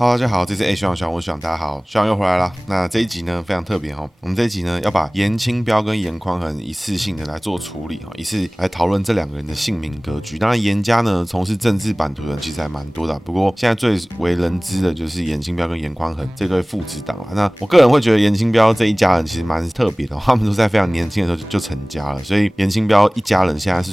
哈喽，大家好，这是 A 学长学长，我是学长，大家好，学长又回来了。那这一集呢非常特别哦，我们这一集呢要把严清标跟严宽恒一次性的来做处理哈，一次来讨论这两个人的姓名格局。当然严家呢从事政治版图的人其实还蛮多的，不过现在最为人知的就是严清标跟严宽恒这对父子档了。那我个人会觉得严清标这一家人其实蛮特别的，他们都在非常年轻的时候就，就成家了，所以严清标一家人现在是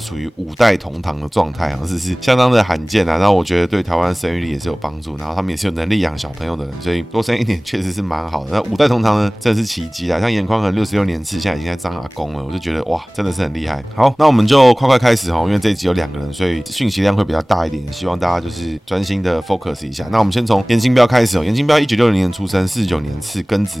属于五代同堂的状态啊，是是相当的罕见啊。那我觉得对台湾生育率也是有帮助，然后他们也是有能力。养小朋友的人，所以多生一点确实是蛮好的。那五代同堂呢，真的是奇迹啊！像颜宽恒六十六年次，现在已经在当阿公了，我就觉得哇，真的是很厉害。好，那我们就快快开始哈，因为这一集有两个人，所以讯息量会比较大一点，希望大家就是专心的 focus 一下。那我们先从严清标开始哦，严清标一九六零年出生，四十九年次庚子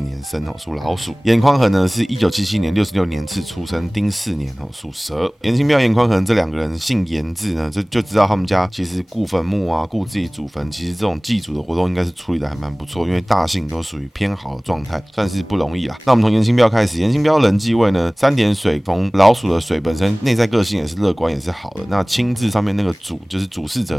年生哦，属老鼠。颜宽恒呢是一九七七年六十六年次出生，丁巳年哦，属蛇。严清标、严宽恒这两个人姓严字呢，就就知道他们家其实顾坟墓啊，顾自己祖坟，其实这种祭祖的活动应该是处理的还蛮不错。因为大姓都属于偏好的状态，算是不容易啦。那我们从颜清标开始，颜清标人际位呢，三点水，从老鼠的水本身内在个性也是乐观，也是好的。那亲字上面那个主就是主事者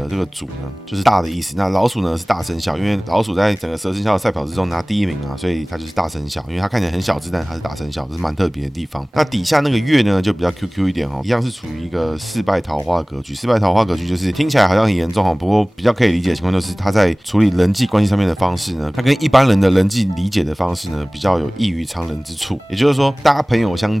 的这个主呢，就是大的意思。那老鼠呢是大生肖，因为老鼠在整个蛇生肖的赛跑之中拿第一名啊，所以它就是大生肖。因为它看起来很小只，但它是大生肖，这是蛮特别的地方。那底下那个月呢就比较 QQ 一点哦，一样是处于一个四败桃花格局。四败桃花格局就是听起来好像很严重哦，不过比较可以理解的情况就是他在处理人际关上面的方式呢。他跟一般人的人际理解的方式呢，比较有异于常人之处。也就是说，大家朋友相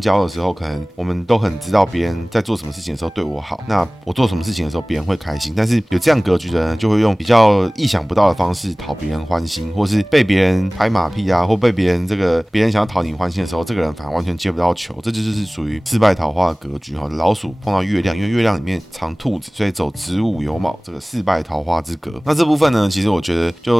交的时候，可能我们都很知道别人在做什么事情的时候对我好，那我做什么事情的时候，别人会开心。但是有这样格局的人，就会用比较意想不到的方式讨别人欢心，或是被别人拍马屁啊，或被别人这个别人想要讨你欢心的时候，这个人反而完全接不到球。这就是属于四败桃花的格局哈。老鼠碰到月亮，因为月亮里面藏兔子，所以走子午酉卯这个四败桃花之格。那这部分呢，其实我觉得就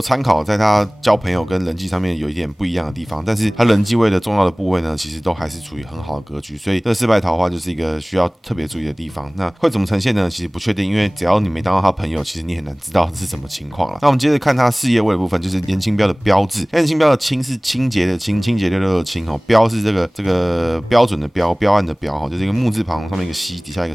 参考在他交朋友。跟人际上面有一点不一样的地方，但是他人际位的重要的部位呢，其实都还是处于很好的格局，所以这四败桃花就是一个需要特别注意的地方。那会怎么呈现呢？其实不确定，因为只要你没当到他朋友，其实你很难知道是什么情况了。那我们接着看他事业位的部分，就是年清标的标志。年清标的清是清洁的清，清洁六六的清哦，标是这个这个标准的标，标案的标哈，就是一个木字旁上面一个西，底下一个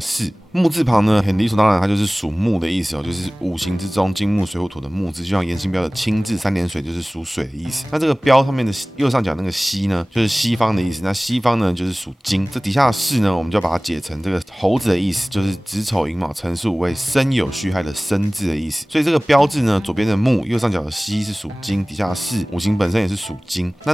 士。木字旁呢，很理所当然，它就是属木的意思哦，就是五行之中金木水火土的木字，就像严清标的清字三点水就是属水的意思。那这个标上面的右上角那个西呢，就是西方的意思。那西方呢，就是属金。这底下的士呢，我们就把它解成这个猴子的意思，就是子丑寅卯辰巳午未申酉戌亥的申字的意思。所以这个标志呢，左边的木，右上角的西是属金，底下的士五行本身也是属金。那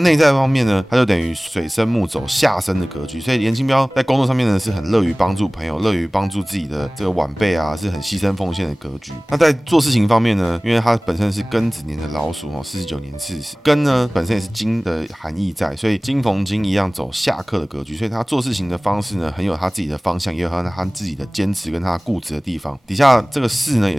内在方面呢，它就等于水生木走下生的格局。所以严清标在工作上面呢，是很乐于帮助朋友，乐于帮助。自己的这个晚辈啊，是很牺牲奉献的格局。那在做事情方面呢，因为他本身是庚子年的老鼠哦，四十九年次庚呢本身也是金的含义在，所以金逢金一样走下克的格局。所以他做事情的方式呢，很有他自己的方向，也有他他自己的坚持跟他固执的地方。底下这个巳呢也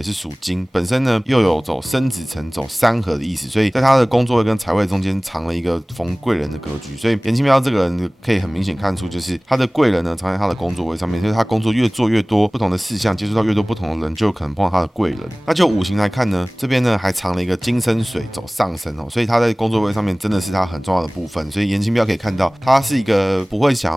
是属金，本身呢又有走生子辰走三合的意思，所以在他的工作位跟财位中间藏了一个逢贵人的格局。所以颜清标这个人可以很明显看出，就是他的贵人呢藏在他的工作位上面，所以他工作越做越多。不同的事项接触到越多不同的人，就有可能碰到他的贵人。那就五行来看呢，这边呢还藏了一个金生水走上升哦，所以他在工作位上面真的是他很重要的部分。所以严清标可以看到，他是一个不会想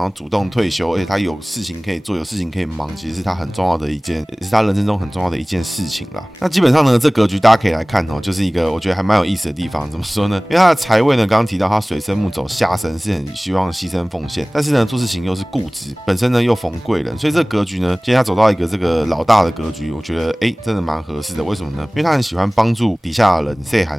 要主动退休，而且他有事情可以做，有事情可以忙，其实是他很重要的一件，也是他人生中很重要的一件事情啦。那基本上呢，这格局大家可以来看哦，就是一个我觉得还蛮有意思的地方。怎么说呢？因为他的财位呢，刚刚提到他水生木走下生，是很希望牺牲奉献，但是呢做事情又是固执，本身呢又逢贵人，所以这格局呢，今天他走到一个。这个老大的格局，我觉得哎，真的蛮合适的。为什么呢？因为他很喜欢帮助底下的人，谁喊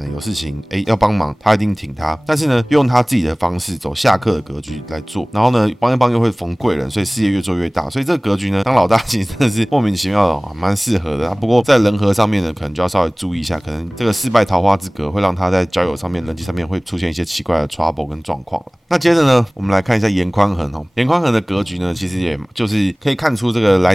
的有事情哎要帮忙，他一定挺他。但是呢，用他自己的方式走下课的格局来做，然后呢，帮一帮又会逢贵人，所以事业越做越大。所以这个格局呢，当老大其实真的是莫名其妙的，蛮适合的。不过在人和上面呢，可能就要稍微注意一下，可能这个四败桃花之格会让他在交友上面、人际上面会出现一些奇怪的 trouble 跟状况了。那接着呢，我们来看一下眼眶痕哦，眼眶痕的格局呢，其实也就是可以看出这个来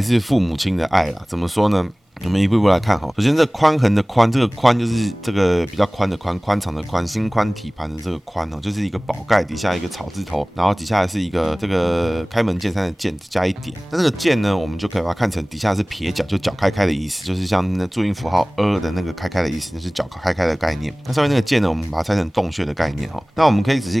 自父母亲的爱啦，怎么说呢？我们一步一步来看哈。首先，这宽横的宽，这个宽就是这个比较宽的宽，宽敞的宽，心宽体盘的这个宽哦，就是一个宝盖底下一个草字头，然后底下是一个这个开门见山的见加一点。那这个见呢，我们就可以把它看成底下是撇脚，就脚开开的意思，就是像那注音符号呃的那个开开的意思，就是脚开开的概念。那上面那个见呢，我们把它拆成洞穴的概念哈。那我们可以仔细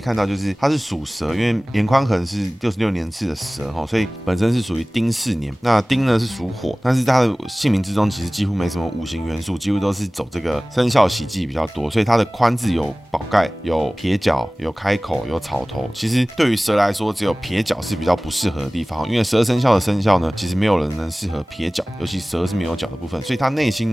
看到，就是它是属蛇，因为年宽横是六十六年次的蛇哈，所以本身是属于丁巳年。那丁呢是属火，但是它的姓名之中其实几乎没什么五行元素，几乎都是走这个生肖喜忌比较多，所以它的宽字有宝盖、有撇脚、有开口、有草头。其实对于蛇来说，只有撇脚是比较不适合的地方，因为十二生肖的生肖呢，其实没有人能适合撇脚，尤其蛇是没有脚的部分，所以他内心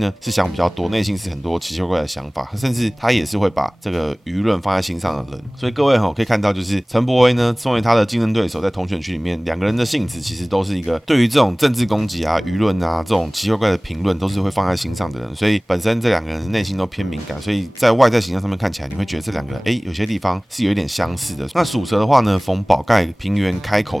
呢是想比较多，内心是很多奇奇怪怪的想法，甚至他也是会把这个舆论放在心上的人。所以各位哈，可以看到就是陈柏惟呢，作为他的竞争对手，在同选区里面，两个人的性质其实都是一个对于这种政治攻击啊、舆论啊这种奇奇怪怪的评论，都是会放在心上的人。所以本身这两个人内心都偏敏感，所以在外在形象上面看起来，你会觉得这两个人哎，有些地方是有一点相似的。那属蛇的话呢，逢宝盖、平原、开口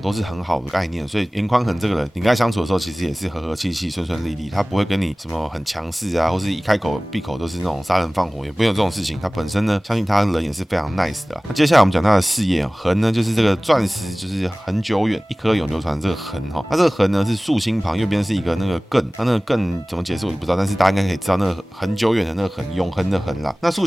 都是很好的概念。所以严宽恒这个人，你跟他相处的时候，其实也是和和气气、顺顺利利，他不会跟你什么很强势啊，或是一开口闭口都是那种杀人放火，也不会有这种事情。他本身呢，相信他人也是非常 nice 的。那接下来我们讲他的事业，恒呢就是这个钻石，就是很久远，一颗永流传这个恒哈。那这个恒呢是竖心旁，右边是一个那个艮，它那个艮怎么解释我就不知道，但是大家应该可以知道那个很久远的那个很，永恒的恒啦。那竖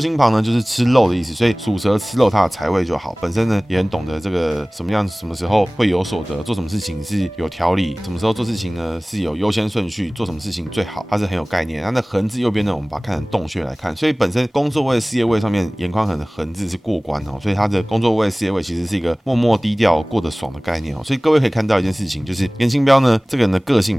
心旁呢就是吃肉的意思，所以属蛇吃肉，它的财位就好。本身呢也很懂得这个什么样什么时候会有所得，做什么事情是有条理，什么时候做事情呢是有优先顺序，做什么事情最好，它是很有概念。那那恒字右边呢，我们把它看成洞穴来看，所以本身工作位、事业位上面眼眶很的恒字是过关哦，所以他的工作位、事业位其实是一个默默低调过得爽的概念哦。所以各位可以看到一件事情，就是颜清标呢，这个人的个性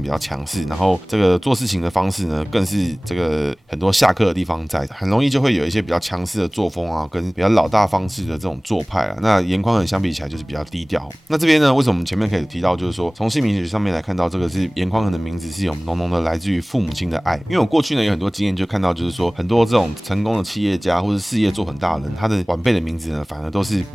比较强势，然后这个做事情的方式呢，更是这个很多下课的地方在，很容易就会有一些比较强势的作风啊，跟比较老大方式的这种做派啊。那严宽恒相比起来就是比较低调。那这边呢，为什么我们前面可以提到，就是说从姓名学上面来看到，这个是严宽恒的名字是有浓浓的来自于父母亲的爱。因为我过去呢有很多经验，就看到就是说很多这种成功的企业家或者事业做很大的人，他的晚辈的名字呢，反而都是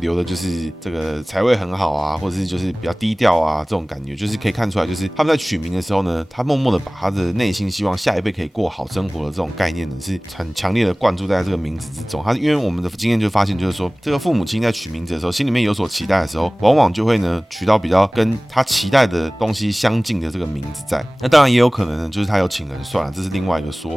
留的就是这个财位很好啊，或者是就是比较低调啊，这种感觉就是可以看出来，就是他们在取名的时候呢，他默默的把他的内心希望下一辈可以过好生活的这种概念呢，是很强烈的灌注在这个名字之中。他因为我们的经验就发现，就是说这个父母亲在取名字的时候，心里面有所期待的时候，往往就会呢取到比较跟他期待的东西相近的这个名字在。那当然也有可能呢，就是他有请人算了，这是另外一个说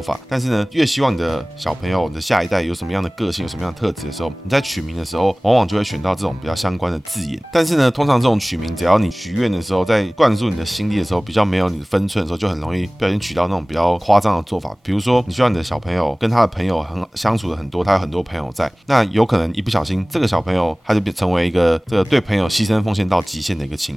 法。但是呢，越希望你的小朋友、你的下一代有什么样的个性、有什么样的特质的时候，你在取名的时候，往往就会选到这种比较相关的字眼。但是呢，通常这种取名，只要你许愿的时候，在灌注你的心力的时候，比较没有你的分寸的时候，就很容易不小心取到那种比较夸张的做法。比如说，你希望你的小朋友跟他的朋友很相处的很多，他有很多朋友在，那有可能一不小心，这个小朋友他就变成为一个这个对朋友牺牲奉献到极限的一个情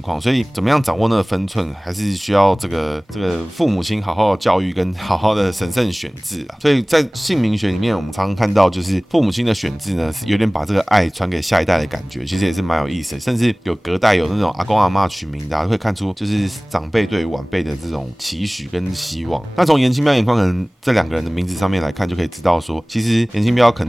况。所以，怎么样掌握那个分寸，还是需要这个这个父母亲好好教育跟好好的审慎选字啊。所以在姓名学里面，我们常常看到就是父母亲的选字呢，是有点把这个爱传给下一代的感觉，其实也是蛮有意思的。甚至有隔代有那种阿公阿嬷取名的，会看出就是长辈对于晚辈的这种期许跟希望。那从从颜清标、颜宽恒这两个人的名字上面来看，就可以知道说，其实颜清标肯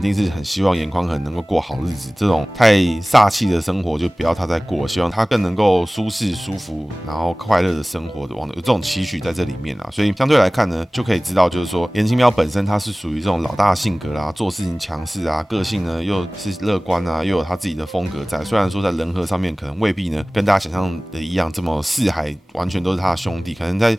定是很希望颜宽恒能够过好日子，这种太煞气的生活就不要他再过，希望他更能够舒适、舒服，然后快乐的生活的，往有这种期许在这里面啊。所以相对来看呢，就可以知道就是说，颜清标本身他是属于这种老大性格啦，做事情强势啊，个性呢又是乐观啊，又有他自己的风格在。虽然说在人和上面可能未必呢跟大家想象的一样这么四海完全都是他的兄弟，可能在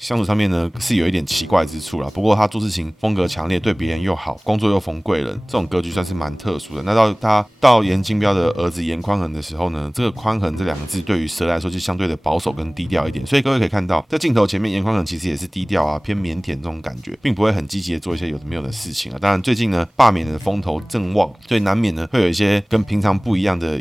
相处上面呢是有一点奇怪之处啦。不过他做事情风格强烈，对别人又好，工作又逢贵人，这种格局算是蛮特殊的。那到他到严金彪的儿子严宽恒的时候呢，这个宽恒这两个字对于蛇来说就相对的保守跟低调一点。所以各位可以看到，在镜头前面严宽恒其实也是低调啊，偏腼腆这种感觉，并不会很积极的做一些有的没有的事情啊。当然最近呢罢免的风头正旺，所以难免呢会有一些跟平常不一样的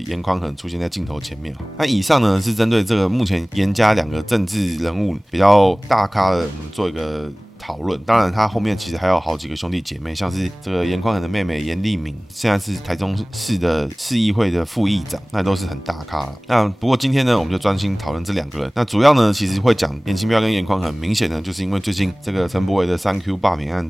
严宽恒出现在镜头前面。那以上呢是针对这个目前严家两个政治人物比较大咖的，我们做一个。讨论，当然他后面其实还有好几个兄弟姐妹，像是这个严宽恒的妹妹严丽敏，现在是台中市的市议会的副议长，那都是很大咖了。那不过今天呢，我们就专心讨论这两个人。那主要呢，其实会讲严清标跟严宽恒，明显呢，就是因为最近这个陈柏维的三 Q 罢免案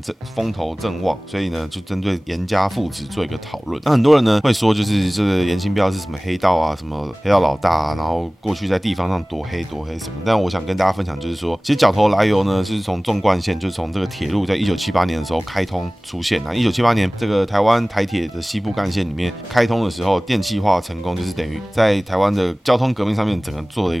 正风头正旺，所以呢，就针对严家父子做一个讨论。那很多人呢会说，就是这个严清标是什么黑道啊，什么黑道老大啊，然后过去在地方上多黑多黑什么。但我想跟大家分享，就是说，其实角头来由呢，是从纵贯线。就就从这个铁路在一九七八年的时候开通出现。那一九七八年这个台湾台铁的西部干线里面开通的时候，电气化成功，就是等于在台湾的交通革命上面整个做了一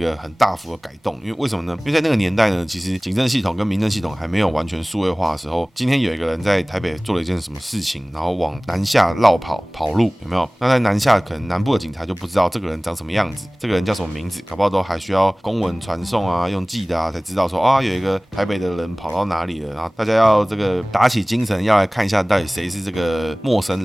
个很大幅的改动。因为为什么呢？因为在那个年代呢，其实警政系统跟民政系统还没有完全数位化的时候，今天有一个人在台北做了一件什么事情，然后往南下绕跑跑路，有没有？那在南下可能南部的警察就不知道这个人长什么样子，这个人叫什么名字，搞不好都还需要公文传送啊，用寄的啊，才知道说啊有一个台北的人跑到哪里了，然后大家要这个打起精神要来看一下到底谁是这个陌生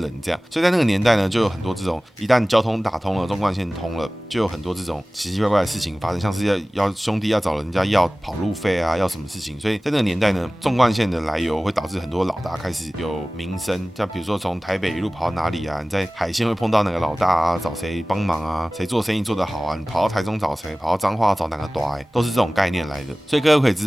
人，这样。所以在那个年代呢，就有很多这种一旦交通打通了，纵贯线通了，就有很多这种奇奇怪怪的事情发生，像是要要兄弟要找人家要跑路费啊，要什么事情。所以在那个年代呢，纵贯线的来由会导致很多老大开始有名声，像比如说从台北一路跑到哪里啊，你在海线会碰到哪个老大啊，找谁帮忙啊，谁做生意做得好啊，你跑到台中找谁，跑到彰化找哪个大，都是这种概念来的。所以各位可以知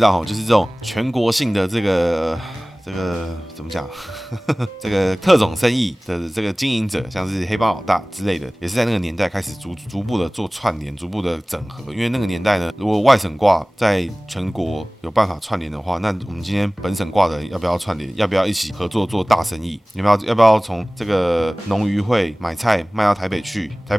道哈，就是这种全国性的这个。这个怎么讲？这个特种生意的这个经营者，像是黑帮老大之类的，也是在那个年代开始逐逐步的做串联，逐步的整合。因为那个年代呢，如果外省挂在全国有办法串联的话，那我们今天本省挂的要不要串联？要不要一起合作做大生意？要不要要不要从这个农渔会买菜卖到台北去？台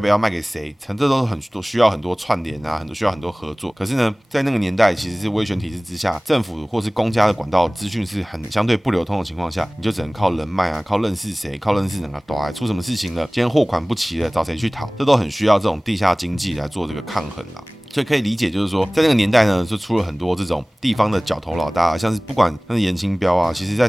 北要卖给谁？成这都是很多需要很多串联啊，很多需要很多合作。可是呢，在那个年代，其实是威权体制之下，政府或是公家的管道资讯是很相对。不流通的情况下，你就只能靠人脉啊，靠认识谁，靠认识哪个短，出什么事情了？今天货款不齐了，找谁去讨？这都很需要这种地下经济来做这个抗衡啊。所以可以理解，就是说，在那个年代呢，就出了很多这种地方的角头老大，像是不管像是严清标啊，其实在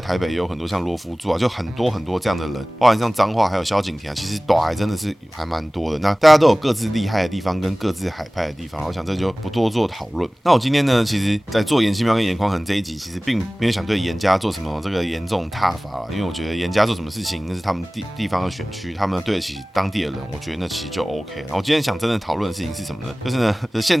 台北也有很多像罗福柱啊，就很多很多这样的人，包含像彰化还有萧景田啊，其实短还真的是还蛮多的。那大家都有各自厉害的地方跟各自海派的地方，我想这就不多做讨论。那我今天呢，其实在做严清标跟严匡衡这一集，其实并没有想对严家做什么这个严重挞伐了，因为我觉得严家做什么事情那是他们地地方的选区，他们对得起当地的人，我觉得那其实就 OK。然后我今天想真正讨论的事情是什么呢？就是呢，就是现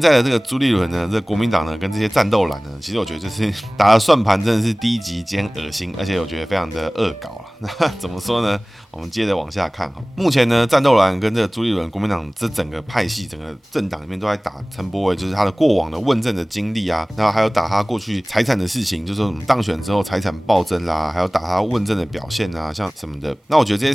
在的这个朱立伦呢，这国民党呢，跟这些战斗蓝呢，其实我觉得就是 打的算盘真的是低级兼恶心，而且我觉得非常的恶搞了。那怎么说呢？我们接着往下看哈。目前呢，战斗蓝跟这个朱立伦国民党这整个派系、整个政党里面都在打陈柏惟，就是他的过往的问政的经历啊，然后还有打他过去财产的事情，就是我们当选之后财产暴增啦，还有打他问政的表现啊，像什么的。那我觉得这些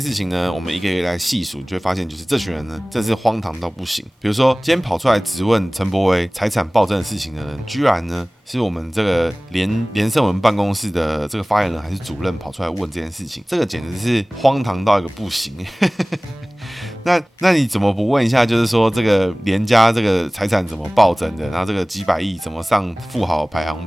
事情呢，我们一个一个来细数，你就会发现就是这群人呢，真是荒唐到不行。比如说今天跑出来质问陈柏惟财产暴增的事情的人，居然呢是我们这个连连胜文办公室的这个发言人还是主任跑出来问这件事情，这个简直是荒唐到一个不行。那那你怎么不问一下？就是说这个连家这个财产怎么暴增的？然后这个几百亿怎么上富豪排行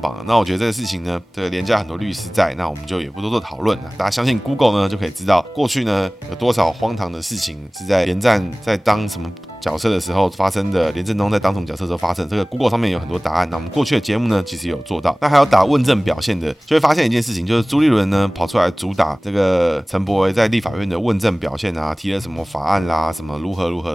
榜？那我觉得这个事情呢，这个连家很多律师在，那我们就也不多做讨论了。大家相信 Google 呢，就可以知道过去呢有多少荒唐的事情是在连战在当什么。角色的时候发生的，连振东在当什么角色时候发生，这个 Google 上面有很多答案。那我们过去的节目呢，其实有做到。那还有打问政表现的，就会发现一件事情，就是朱立伦呢跑出来主打这个陈柏惟在立法院的问政表现啊，提了什么法案啦，什么如何如何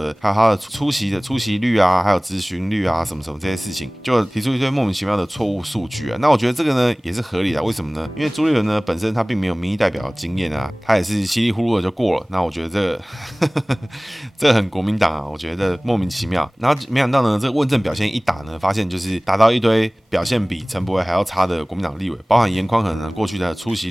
的，还有他的出席的出席率啊，还有咨询率啊，什么什么这些事情，就提出一堆莫名其妙的错误数据啊。那我觉得这个呢也是合理的，为什么呢？因为朱立伦呢本身他并没有民意代表的经验啊，他也是稀里糊涂的就过了。那我觉得这个 这很国民党啊，我觉得莫名其妙。然后没想到呢，这个问政表现一打呢，发现就是打到一堆表现比陈柏伟还要差的国民党立委，包含颜匡衡呢过去的出席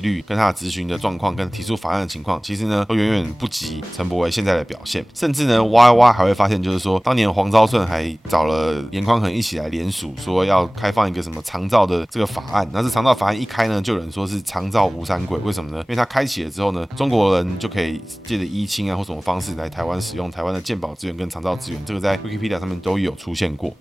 率跟他的质询的状况跟提出法案的情况，其实呢都远远不及陈柏伟现在的表现。甚至呢挖一挖还会发现，就是说当年黄昭顺还找了颜匡衡一起来联署，说要开放一个什么长照的这个法案。那这长照法案一开呢，就有人说是长照吴三桂，为什么呢？因为他开启了之后呢，中国人就可以借着依亲啊或什么方式来台湾使用台湾的健保资源跟长照资源。这个在 Wikipedia 上面。都有出现过。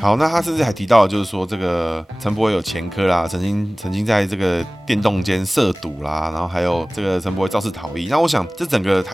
好，那他甚至还提到，就是说这个陈柏会有前科啦，曾经曾经在这个电动间涉赌啦，然后还有这个陈柏惟肇事逃逸。那我想，这整个。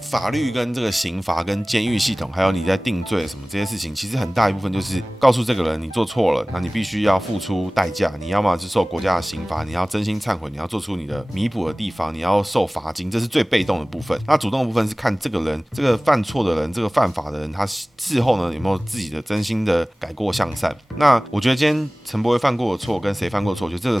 法律跟这个刑罚跟监狱系统，还有你在定罪什么这些事情，其实很大一部分就是告诉这个人你做错了，那你必须要付出代价，你要么是受国家的刑罚，你要真心忏悔，你要做出你的弥补的地方，你要受罚金，这是最被动的部分。那主动的部分是看这个人，这个犯错的人，这个犯法的人，他事后呢有没有自己的真心的改过向善。那我觉得今天陈柏惟犯过的错跟谁犯过的错，我觉得这个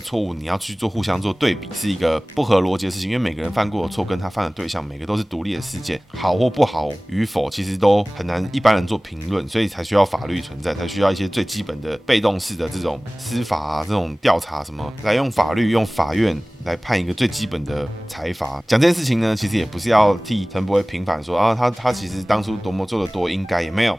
错误你要去做互相做对比，是一个不合逻辑的事情，因为每个人犯过的错跟他犯的对象，每个都是独立的事件。好或不好与否，其实都很难一般人做评论，所以才需要法律存在，才需要一些最基本的被动式的这种司法啊，这种调查什么，来用法律、用法院来判一个最基本的裁罚。讲这件事情呢，其实也不是要替陈伯平反说啊，他他其实当初多么做的多应该，也没有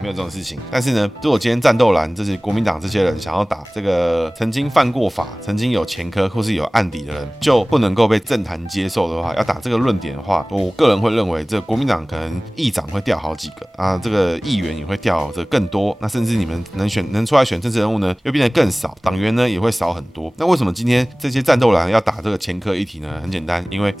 没有这种事情。但是呢，如果今天战斗蓝这些国民党这些人想要打这个曾经犯过法、曾经有前科或是有案底的人，就不能够被政坛接受的话，要打这个论点的话，我个人会认为，这国民党可能议长会掉好几个啊，这个议员也会掉这更多。那甚至你们能选能出来选政治人物呢，又变得更少，党员呢也会少很多。那为什么今天这些战斗蓝要打这个前科议题呢？很简单，因为这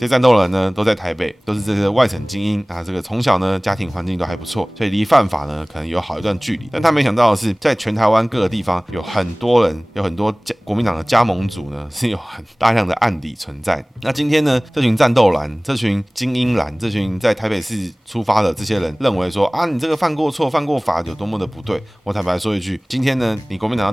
些战斗人呢都在台北，都是这些外省精英啊，这个从小呢家庭环境都还不错，所以离犯法呢可能有好一段距离。但他没想到的是，在全台湾各个地方有很多人，有很多加国民党的加盟组呢是有很大量的案底存在。那今天呢，这群战斗蓝，这群精英蓝，这群在台北市出发的这些人，认为说啊，你这个犯过错、犯过法有多么的不对。我坦白说一句，今天呢，你国民党要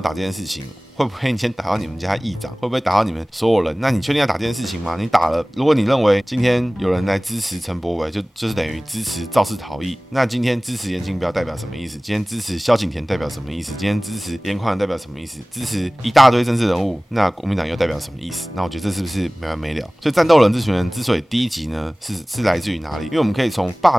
打这件事情。会不会你先打到你们家议长？会不会打到你们所有人？那你确定要打这件事情吗？你打了，如果你认为今天有人来支持陈柏惟，就就是等于支持肇事逃逸。那今天支持严清标代表什么意思？今天支持萧景田代表什么意思？今天支持严宽代表什么意思？支持一大堆政治人物，那国民党又代表什么意思？那我觉得这是不是没完没了？所以战斗人这群人之所以低级呢，是是来自于哪里？因为我们可以从罢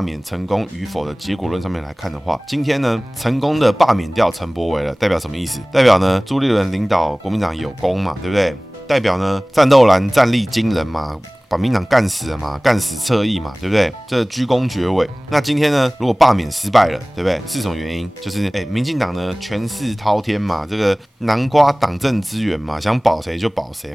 免成功与否的结果论上面来看的话，今天呢成功的罢免掉陈柏惟了，代表什么意思？代表呢朱立伦领导国民党有。有功嘛，对不对？代表呢，战斗蓝战力惊人嘛。把民党干死了嘛，干死侧翼嘛，对不对？这鞠躬绝尾。那今天呢，如果罢免失败了，对不对？是什么原因？就是哎，民进党呢权势滔天嘛，这个南瓜党政资源嘛，想保谁就保谁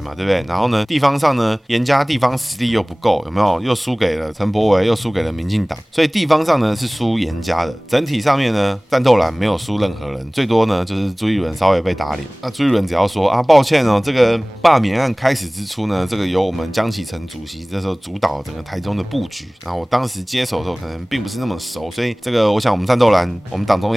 嘛，对不对？然后呢，地方上呢，严家地方实力又不够，有没有？又输给了陈柏惟，又输给了民进党，所以地方上呢是输严家的。整体上面呢，战斗蓝没有输任何人，最多呢就是朱一伦稍微被打脸。那朱一伦只要说啊，抱歉哦，这个罢免案开始之初呢，这个由我们江启臣主主席这时候主导整个台中的布局，然后我当时接手的时候可能并不是那么熟，所以这个我想我们战斗蓝，我们党中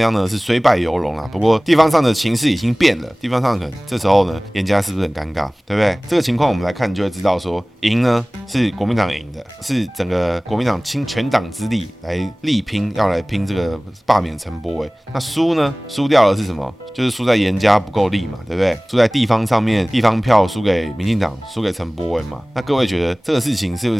央呢是虽败犹荣啦。不过地方上的情势已经变了，地方上可能这时候呢，严家是不是很尴尬，对不对？这个情况我们来看，就会知道说，赢呢是国民党赢的，是整个国民党倾全党之力来力拼，要来拼这个罢免陈柏惟。那输呢，输掉了是什么？就是输在严家不够力嘛，对不对？输在地方上面，地方票输给民进党，输给陈柏惟嘛。那各位觉得这个事情是不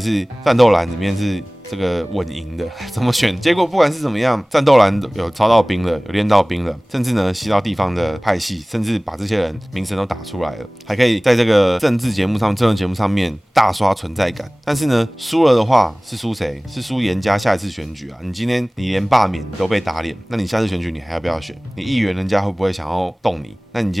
是战斗栏里面是？这个稳赢的 怎么选？结果不管是怎么样，战斗栏有操到兵了，有练到兵了，甚至呢吸到地方的派系，甚至把这些人名声都打出来了，还可以在这个政治节目上、政治节目上面大刷存在感。但是呢，输了的话是输谁？是输严家下一次选举啊！你今天你连罢免都被打脸，那你下次选举你还要不要选？你议员人家会不会想要动你？那你今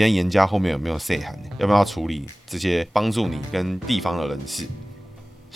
天严家后面有没有 say 函？要不要处理这些帮助你跟地方的人士？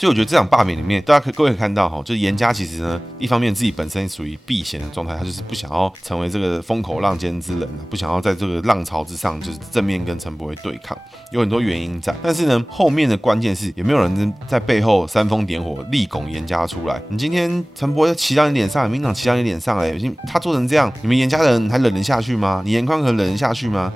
所以我觉得这场罢免里面，大家可各位可以看到哈，就是严家其实呢，一方面自己本身属于避嫌的状态，他就是不想要成为这个风口浪尖之人，不想要在这个浪潮之上就是正面跟陈柏威对抗，有很多原因在。但是呢，后面的关键是也没有人在背后煽风点火，力拱严家出来？你今天陈柏威骑到你脸上，民党骑到你脸上，哎，他做成这样，你们严家的人还忍得下去吗？你严宽恒忍得下去吗？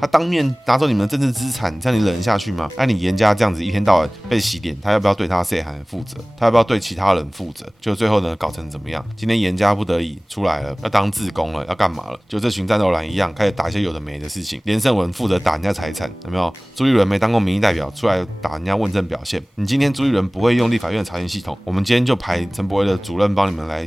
他当面拿走你们的政治资产，这样你忍得下去吗？那你严家这样子一天到晚被洗脸，他要不要对他 say hi？？负责，他要不要对其他人负责？就最后呢，搞成怎么样？今天严家不得已出来了，要当自工了，要干嘛了？就这群战斗蓝一样，开始打一些有的没的事情。连胜文负责打人家财产，有没有？朱立伦没当过民意代表，出来打人家问政表现。你今天朱立伦不会用立法院查询系统，我们今天就排陈柏惟的主任帮你们来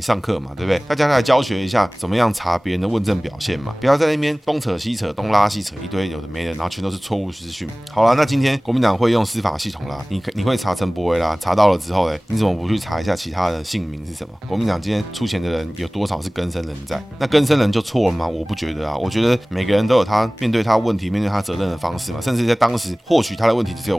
上课嘛，对不对？大家来教学一下怎么样查别人的问政表现嘛，不要在那边东扯西扯，东拉西扯一堆有的没的，然后全都是错误资讯。好了，那今天国民党会用司法系统啦，你你会查陈柏惟啦，查到了之后嘞？你怎么不去查一下其他的姓名是什么？国民党今天出钱的人有多少是更生人在？那更生人就错了吗？我不觉得啊，我觉得每个人都有他面对他问题、面对他责任的方式嘛。甚至在当时，或许他的问题只是有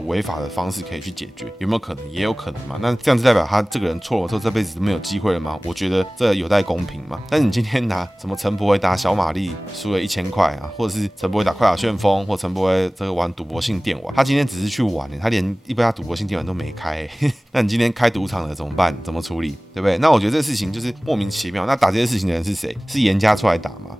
违法的方式可以去解决，有没有可能？也有可能嘛。那这样子代表他这个人错了之后，这辈子都没有机会了吗？我觉得这有待公平嘛。但是你今天拿什么陈柏惟打小马丽输了一千块啊，或者是陈柏惟打快打旋风，或陈柏惟这个玩赌博性电玩，他今天只是去玩，他连一般赌博性电玩都没开。那你今天开赌场了怎么办？怎么处理？对不对？那我觉得这事情就是莫名其妙。那打这些事情的人是谁？是严家出来打吗？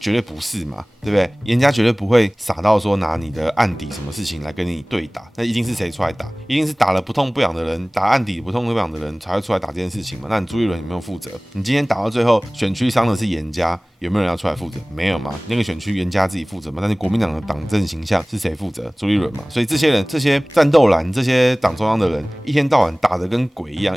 绝对不是嘛。对不对？严家绝对不会傻到说拿你的案底什么事情来跟你对打，那一定是谁出来打？一定是打了不痛不痒的人，打案底不痛不痒的人才会出来打这件事情嘛？那你朱立伦有没有负责？你今天打到最后，选区伤的是严家。有没有人要出来负责？没有嘛？那个选区严家自己负责嘛？但是国民党的党政形象是谁负责？朱立伦嘛？所以这些人、这些战斗蓝、这些党中央的人，一天到晚打得跟鬼一样，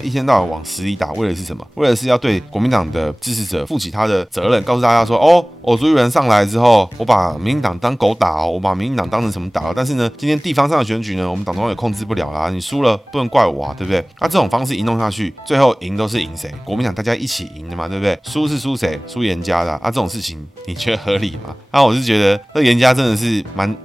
一天到晚往死里打，为的是什么？为的是要对国民党的支持者负起他的责任，告诉大家说：哦，我朱立伦上来之后，我把民进党当狗打哦，我把民进党当成什么打了？但是呢，今天地方上的选举呢，我们党中央也控制不了啦。你输了不能怪我啊，对不对？那、啊、这种方式一弄下去，最后赢都是赢谁？国民党大家一起赢的嘛，对不对？输是输谁？输严家的啊，啊，这种事情你。觉得合理吗？那、啊、我是觉得这严家真的是蛮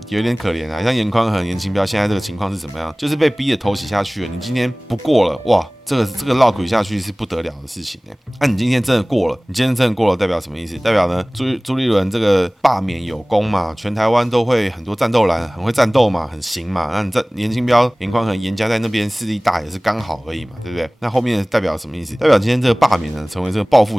有点可怜啊。像严宽和严清标现在这个情况是怎么样？就是被逼着头洗下去了。你今天不过了，哇！这个这个绕鬼下去是不得了的事情哎，那、你今天真的过了，你今天真的过了，代表什么意思？代表呢朱朱立伦这个罢免有功嘛，全台湾都会很多战斗蓝很会战斗嘛，很行嘛。那你这严清标、严宽恒、严家在那边势力大也是刚好而已嘛，对不对？那后面代表什么意思？代表今天这个罢免呢，成为这个报复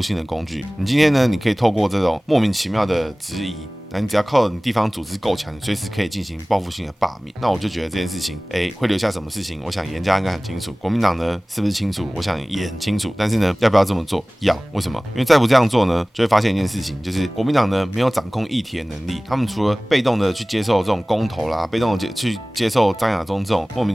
性的工具。你今天呢，你可以透过这种莫名其妙的质疑。那你只要靠你地方组织够强，你随时可以进行报复性的罢免。那我就觉得这件事情，哎，会留下什么事情？我想严家应该很清楚，国民党呢是不是清楚？我想也很清楚。但是呢，要不要这么做？要。为什么？因为再不这样做呢，就会发现一件事情，就是国民党呢没有掌控议题的能力。他们除了被动的去接受这种公投啦，被动的接去接受张亚中这种莫名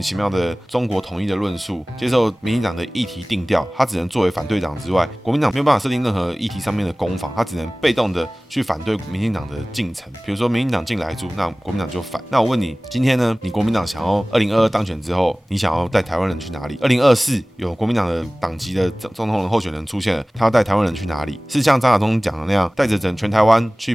其妙的中国统一的论述，接受民进党的议题定调，他只能作为反对党之外，国民党没有办法设定任何议题上面的攻防，他只能被动的去反对民进党的进比如说民。民进党进来住，那国民党就反。那我问你，今天呢？你国民党想要二零二二当选之后，你想要带台湾人去哪里？二零二四有国民党的党籍的总统候选人出现了，他要带台湾人去哪里？是像张亚中讲的那样，带着整全台湾去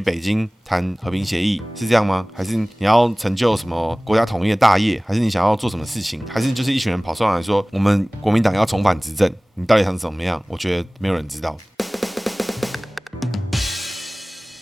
北京谈和平协议，是这样吗？还是你要成就什么国家统一的大业？还是你想要做什么事情？还是就是一群人跑上来说，我们国民党要重返执政？你到底想怎么样？我觉得没有人知道。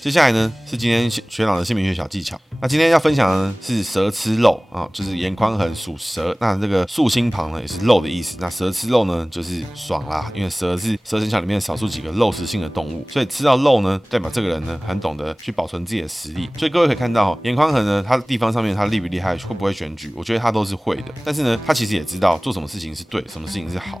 接下来呢，是今天学长的姓名学小技巧。那今天要分享的呢是蛇吃肉啊，就是眼眶横属蛇，那这个竖心旁呢也是肉的意思。那蛇吃肉呢就是爽啦，因为蛇是蛇生肖里面少数几个肉食性的动物，所以吃到肉呢代表这个人呢很懂得去保存自己的实力。所以各位可以看到，眼眶横呢它的地方上面它厉不厉害，会不会选举，我觉得他都是会的。但是呢，他其实也知道做什么事情是对，什么事情是好，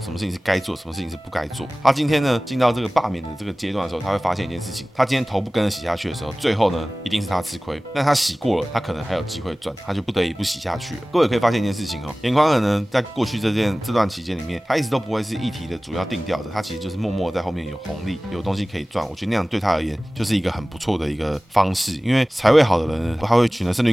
什么事情是该做，什么事情是不该做。他今天呢进到这个罢免的这个阶段的时候，他会发现一件事情，他今天头不跟着洗下去的时候，最后呢一定是他吃亏。那他洗过了，他可能还有。机会赚，他就不得已不洗下去了。各位可以发现一件事情哦，颜宽恒呢，在过去这件这段期间里面，他一直都不会是议题的主要定调的，他其实就是默默在后面有红利，有东西可以赚。我觉得那样对他而言就是一个很不错的一个方式，因为财位好的人呢，他会取得胜率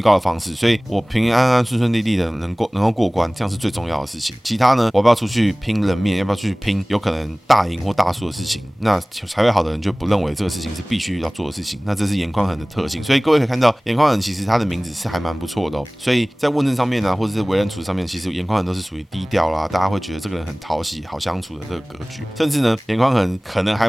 高的方式，所以我平平安安、顺顺利利的能过能够过关，这样是最重要的事情。其他呢，我要不要出去拼人面，要不要去拼有可能大赢或大输的事情？那财位好的人就不认为这个事情是必须要做的事情。那这是颜宽恒的特性，所以各位可以看到，颜宽恒其实他的名字是还蛮不错的哦。所以在问政上面呢、啊，或者是为人处事上面，其实颜宽恒都是属于低调啦，大家会觉得这个人很讨喜、好相处的这个格局。甚至呢，颜宽恒可能还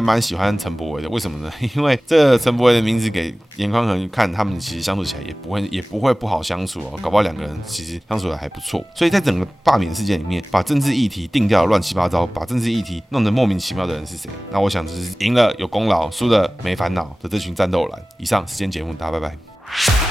蛮喜欢陈柏维的，为什么呢？因为这陈柏维的名字给颜宽恒看，他们其实相处起来也不会也不会不好相处哦，搞不好两个人其实相处的还不错。所以在整个罢免事件里面，把政治议题定掉乱七八糟，把政治议题弄得莫名其妙的人是谁？那我想就是赢了有功劳，输了没烦恼的这群战斗以上时间节目，大家拜拜。